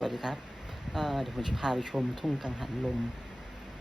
สวัสดีครับเดี๋ยวผมจะพาไปชมทุ่งกังหันลม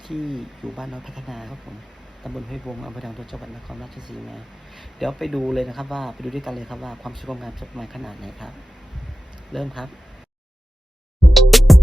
ที่อยู่บ้านน้อยพัฒนาครับผมตำบลห้วยวงอำเภอดังตัวจังหวัดนครราชสีมา เดี๋ยวไปดูเลยนะครับว่าไปดูด้วยกันเลยครับว่าความสวยงามจะมาขนาดไหนครับ เริ่มครับ